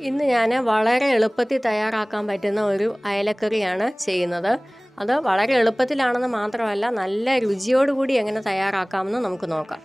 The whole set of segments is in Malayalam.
ഇന്ന് ഞാൻ വളരെ എളുപ്പത്തിൽ തയ്യാറാക്കാൻ പറ്റുന്ന ഒരു അയലക്കറിയാണ് ചെയ്യുന്നത്. അത് വളരെ എളുപ്പത്തിലാണെന്ന് മാത്രമല്ല നല്ല രുചിയോടുകൂടി എങ്ങനെ തയ്യാറാക്കാമെന്ന് നമുക്ക് നോക്കാം.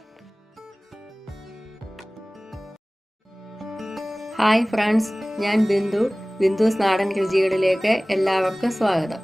ഹായ് ഫ്രണ്ട്സ് ഞാൻ ബിന്ദു ബിന്ദുസ് നാടൻ രുചികളിലേക്ക് എല്ലാവർക്കും സ്വാഗതം.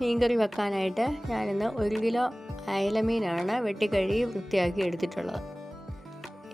മീൻകറി വെക്കാനായിട്ട് ഞാനിന്ന് ഒരു കിലോ അയലമീനാണ് വെട്ടിക്കഴുകി വൃത്തിയാക്കി എടുത്തിട്ടുള്ളത്.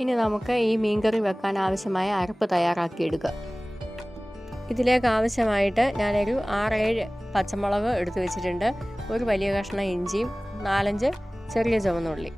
ഇനി നമുക്ക് ഈ മീൻകറി വെക്കാൻ ആവശ്യമായ അരപ്പ് തയ്യാറാക്കിയെടുക്കുക ഇതിലേക്ക് ആവശ്യമായിട്ട് ഞാനൊരു ആറേഴ് പച്ചമുളക് എടുത്തു വെച്ചിട്ടുണ്ട്. ഒരു വലിയ കഷ്ണം ഇഞ്ചിയും നാലഞ്ച് ചെറിയ ചുവന്നുള്ളി.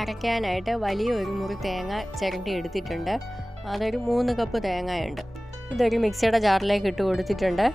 അരയ്ക്കാനായിട്ട് വലിയ ഒരു മുറി തേങ്ങ ചിരണ്ടി എടുത്തിട്ടുണ്ട്. അതൊരു മൂന്ന് കപ്പ് തേങ്ങയുണ്ട്. ഇതൊരു മിക്സിയുടെ ജാറിലേക്ക് ഇട്ട് കൊടുത്തിട്ടുണ്ട്.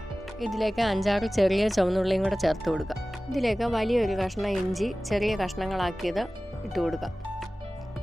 ഇതിലേക്ക് അഞ്ചാറ് ചെറിയ ചുവന്നുള്ളിയും കൂടെ ചേർത്ത് കൊടുക്കുക ഇതിലേക്ക് വലിയൊരു കഷ്ണം ഇഞ്ചി ചെറിയ കഷ്ണങ്ങളാക്കിയത് ഇട്ട് കൊടുക്കുക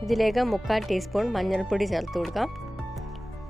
ഇതിലേക്ക് മുക്കാൽ ടീസ്പൂൺ മഞ്ഞൾപ്പൊടി ചേർത്ത് കൊടുക്കാം.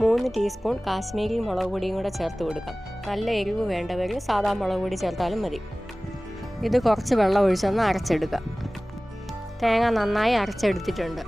മൂന്ന് ടീസ്പൂൺ കാശ്മീരി മുളക് പൊടിയും കൂടെ ചേർത്ത് കൊടുക്കാം. നല്ല എരിവ് വേണ്ടവർ സാധാ മുളക് പൊടി ചേർത്താലും മതി. ഇത് കുറച്ച് വെള്ളം ഒഴിച്ചൊന്ന് അരച്ചെടുക്കാം. തേങ്ങ നന്നായി അരച്ചെടുത്തിട്ടുണ്ട്.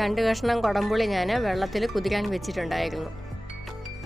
രണ്ട് കഷ്ണം കുടംപുളി ഞാൻ വെള്ളത്തിൽ കുതിരാൻ വെച്ചിട്ടുണ്ടായിരുന്നു.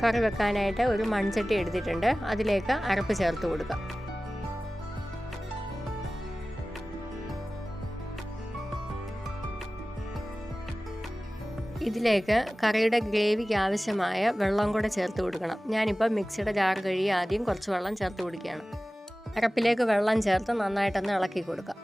കറി വെക്കാനായിട്ട് ഒരു മൺചട്ടി എടുത്തിട്ടുണ്ട്. അതിലേക്ക് അരപ്പ് ചേർത്ത് കൊടുക്കുക ഇതിലേക്ക് കറിയുടെ ഗ്രേവിക്ക് ആവശ്യമായ വെള്ളം കൂടെ ചേർത്ത് കൊടുക്കണം. ഞാനിപ്പോൾ മിക്സിയുടെ ജാർ കഴുകി ആദ്യം കുറച്ച് വെള്ളം ചേർത്ത് കൊടുക്കുകയാണ്. അരപ്പിലേക്ക് വെള്ളം ചേർത്ത് നന്നായിട്ടൊന്ന് ഇളക്കി കൊടുക്കാം.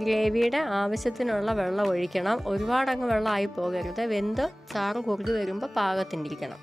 ഗ്രേവിയുടെ ആവശ്യത്തിനുള്ള വെള്ളം ഒഴിക്കണം. ഒരുപാടങ്ങ് വെള്ളമായി പോകരുത്. വെന്ത് ചാറ് കുറുകി വരുമ്പോൾ പാകത്തിനിരിക്കണം.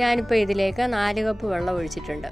ഞാനിപ്പോൾ ഇതിലേക്ക് നാല് കപ്പ് വെള്ളം ഒഴിച്ചിട്ടുണ്ട്.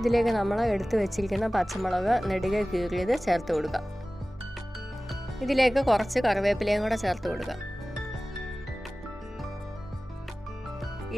ഇതിലേക്ക് നമ്മൾ എടുത്തു വെച്ചിരിക്കുന്ന പച്ചമുളക് നെടുകെ കീറിയത് ചേർത്ത് കൊടുക്കുക. ഇതിലേക്ക് കുറച്ച് കറിവേപ്പിലയും കൂടെ ചേർത്ത് കൊടുക്കുക.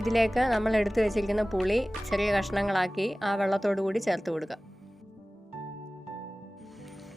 ഇതിലേക്ക് നമ്മൾ എടുത്തു വെച്ചിരിക്കുന്ന പുളി ചെറിയ കഷ്ണങ്ങളാക്കി ആ വെള്ളത്തോടു കൂടി ചേർത്ത് കൊടുക്കുക.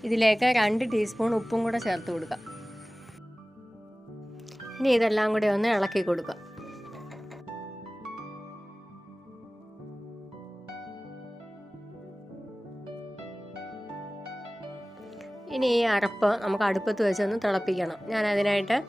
ഇതിലേക്ക് രണ്ട് ടീസ്പൂൺ ഉപ്പും കൂടെ ചേർത്ത് കൊടുക്കുക. ഇനി ഇതെല്ലാം കൂടി ഒന്ന് ഇളക്കി കൊടുക്കുക. ഇനി ഈ അരപ്പ് നമുക്ക് അടുപ്പത്ത് വെച്ചൊന്ന് തിളപ്പിക്കണം. ഞാൻ അതിനായിട്ട്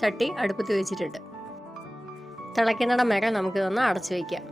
ചട്ടി അടുപ്പത്ത് വെച്ചിട്ടുണ്ട്. തിളയ്ക്കുന്നിടം വരെ നമുക്കിതൊന്ന് അടച്ചു വയ്ക്കാം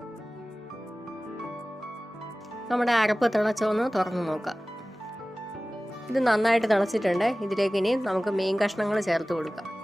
നമ്മുടെ അരപ്പ് തിളച്ചൊന്ന് തുറന്നു നോക്കാം. ഇത് നന്നായിട്ട് തിളച്ചിട്ടുണ്ട്. ഇതിലേക്ക് ഇനി നമുക്ക് മീൻ കഷ്ണങ്ങൾ ചേർത്ത് കൊടുക്കാം.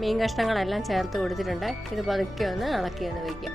മീൻ കഷ്ണങ്ങളെല്ലാം ചേർത്ത് കൊടുത്തിട്ടുണ്ട്. ഇത് പതുക്കെ ഒന്ന് ഇളക്കി ഒന്ന് വയ്ക്കാം.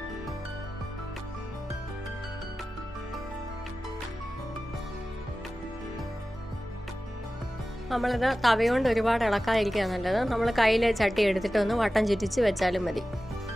നമ്മളിത് തവയുകൊണ്ട് ഒരുപാട് ഇളക്കാതിരിക്കുക നല്ലത്. നമ്മൾ കയ്യിൽ ചട്ടി എടുത്തിട്ട് ഒന്ന് വട്ടം ചുറ്റിച്ച് വെച്ചാലും മതി.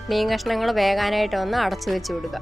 മീൻ കഷ്ണങ്ങൾ വേകാനായിട്ട് ഒന്ന് അടച്ചു വെച്ച് കൊടുക്കുക.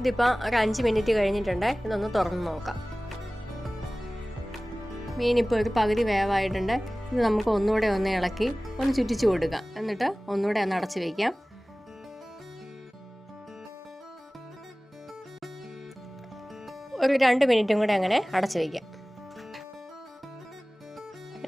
ഇതിപ്പോൾ ഒരു അഞ്ച് മിനിറ്റ് കഴിഞ്ഞിട്ടുണ്ട്. ഇതൊന്ന് തുറന്ന് നോക്കാം. മീനിപ്പോൾ ഒരു പകുതി വേവായിട്ടുണ്ട്. ഇത് നമുക്ക് ഒന്നുകൂടെ ഒന്ന് ഇളക്കി ഒന്ന് ചുറ്റിച്ചു കൊടുക്കാം. എന്നിട്ട് ഒന്നുകൂടെ ഒന്ന് അടച്ചു വയ്ക്കാം ഒരു രണ്ട് മിനിറ്റും കൂടെ അങ്ങനെ അടച്ചു വയ്ക്കാം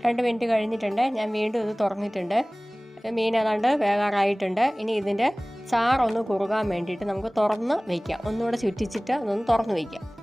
രണ്ട് മിനിറ്റ് കഴിഞ്ഞിട്ടുണ്ട്. ഞാൻ വീണ്ടും ഇത് തുറന്നിട്ടുണ്ട്. മീൻ ഏതാണ്ട് വേകാറായിട്ടുണ്ട്. ഇനി ഇതിന്റെ ചാറൊന്ന് കുറുകാൻ വേണ്ടിയിട്ട് നമുക്ക് തുറന്ന് വയ്ക്കാം ഒന്നുകൂടെ ചുറ്റിച്ചിട്ട് അതൊന്ന് തുറന്ന് വയ്ക്കാം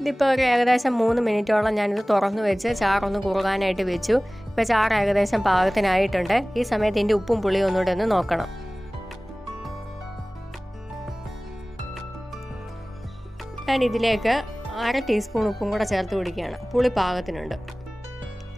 ഇതിപ്പോൾ ഒരു ഏകദേശം മൂന്ന് മിനിറ്റോളം ഞാനിത് തുറന്നു വെച്ച് ചാറൊന്ന് കുറുകാനായിട്ട് വെച്ചു. ഇപ്പോൾ ചാറ് ഏകദേശം പാകത്തിനായിട്ടുണ്ട്. ഈ സമയത്ത് ഇതിന്റെ ഉപ്പും പുളിയും ഒന്നുകൂടെ ഒന്ന് നോക്കണം. ഞാൻ ഇതിലേക്ക് അര ടീസ്പൂൺ ഉപ്പും കൂടെ ചേർത്ത് പിടിക്കുകയാണ്. പുളി പാകത്തിനുണ്ട്.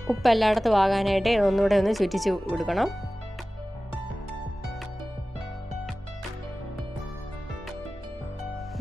ഉപ്പ് എല്ലായിടത്തും ആകാനായിട്ട് ഒന്നുകൂടെ ഒന്ന് ചുറ്റിച്ച് കൊടുക്കണം.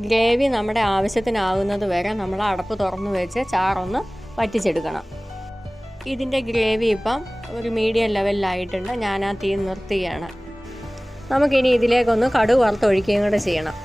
ഗ്രേവി നമ്മുടെ ആവശ്യത്തിനാകുന്നത് വരെ നമ്മൾ അടപ്പ് തുറന്നു വെച്ച് ചാറൊന്ന് വറ്റിച്ചെടുക്കണം. ഇതിന്റെ ഗ്രേവി ഇപ്പം ഒരു മീഡിയം ലെവലിലായിട്ടുണ്ട്. ഞാൻ ആ തീ നിർത്തുകയാണ് നമുക്കിനി ഇതിലേക്കൊന്ന് കടുക് വറുത്തൊഴിക്കുകയും കൂടെ ചെയ്യണം.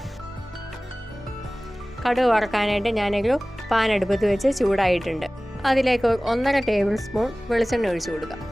കടു വറക്കാനായിട്ട് ഞാനൊരു പാൻ അടുപ്പത്ത് വെച്ച് ചൂടായിട്ടുണ്ട്. അതിലേക്ക് ഒന്നര ടേബിൾ സ്പൂൺ വെളിച്ചെണ്ണ ഒഴിച്ചു കൊടുക്കുക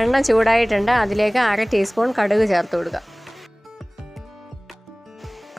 എണ്ണ ചൂടായിട്ടുണ്ട്. അതിലേക്ക് അര ടീസ്പൂൺ കടുക് ചേർത്ത് കൊടുക്കുക.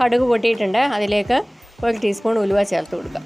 കടുക് പൊട്ടിയിട്ടുണ്ട്. അതിലേക്ക് ഒരു ടീസ്പൂൺ ഉലുവ ചേർത്ത് കൊടുക്കുക.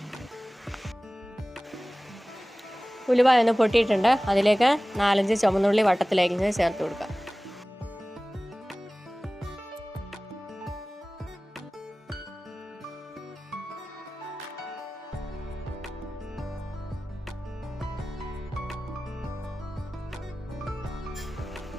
ഉലുവ എന്ന് പൊട്ടിയിട്ടുണ്ട്. അതിലേക്ക് നാലഞ്ച് ചുമന്നുള്ളി വട്ടത്തിലേക്ക് ചേർത്ത് കൊടുക്കുക.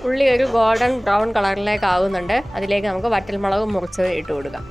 ഉള്ളി ഒരു ഗോൾഡൻ ബ്രൗൺ കളറിലേക്ക് ആകുന്നുണ്ട് അതിലേക്ക് നമുക്ക് വറ്റൽമുളക് മുറിച്ച് ഇട്ട് കൊടുക്കാം.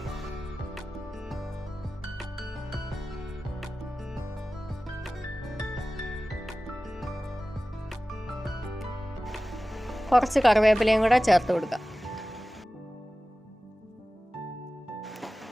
കുറച്ച് കറിവേപ്പിലയും കൂടെ ചേർത്ത് കൊടുക്കാം.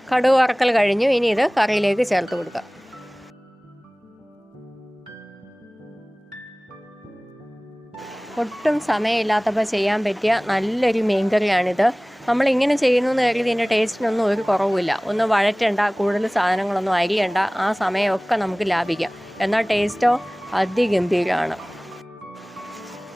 കടുക് വറക്കൽ കഴിഞ്ഞു. ഇനി ഇത് കറിയിലേക്ക് ചേർത്ത് കൊടുക്കാം. ഒട്ടും സമയമില്ലാത്തപ്പോൾ ചെയ്യാൻ പറ്റിയ നല്ലൊരു മീൻ കറിയാണിത് നമ്മളിങ്ങനെ ചെയ്യുന്നു എന്ന് കരുതി ഇതിന്റെ ടേസ്റ്റിനൊന്നും ഒരു കുറവുമില്ല. ഒന്ന് വഴറ്റണ്ട കൂടുതൽ സാധനങ്ങളൊന്നും അരിയണ്ട ആ സമയമൊക്കെ നമുക്ക് ലാഭിക്കാം. എന്നാൽ ടേസ്റ്റോ അതിഗംഭീരമാണ്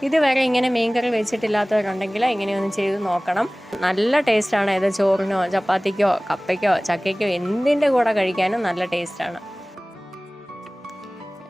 ഇതുവരെ ഇങ്ങനെ മീൻകറി വെച്ചിട്ടില്ലാത്തവരുണ്ടെങ്കിൽ ഇങ്ങനെയൊന്ന് ചെയ്ത് നോക്കണം. നല്ല ടേസ്റ്റാണ് ഇത് ചോറിനോ ചപ്പാത്തിക്കോ കപ്പയ്ക്കോ ചക്കയ്ക്കോ എന്തിന്റെ കൂടെ കഴിക്കാനും നല്ല ടേസ്റ്റാണ്.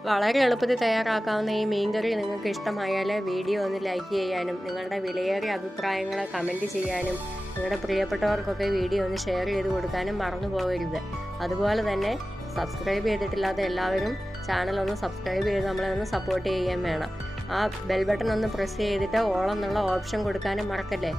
വളരെ എളുപ്പത്തിൽ തയ്യാറാക്കാവുന്ന ഈ മീൻകറി നിങ്ങൾക്ക് ഇഷ്ടമായാൽ വീഡിയോ ഒന്ന് ലൈക്ക് ചെയ്യാനും നിങ്ങളുടെ വിലയേറിയ അഭിപ്രായങ്ങൾ കമന്റ് ചെയ്യാനും നിങ്ങളുടെ പ്രിയപ്പെട്ടവർക്കൊക്കെ വീഡിയോ ഒന്ന് ഷെയർ ചെയ്ത് കൊടുക്കാനും മറന്നു പോകരുത്. അതുപോലെ തന്നെ സബ്സ്ക്രൈബ് ചെയ്തിട്ടില്ലാത്ത എല്ലാവരും ചാനൽ ഒന്ന് സബ്സ്ക്രൈബ് ചെയ്ത് നമ്മളെ ഒന്ന് സപ്പോർട്ട് ചെയ്യാൻ വേണം. ആ ബെൽ ബട്ടൺ ഒന്ന് പ്രസ് ചെയ്തിട്ട് ഓൾ എന്നുള്ള ഓപ്ഷൻ കൊടുക്കാനും മറക്കല്ലേ?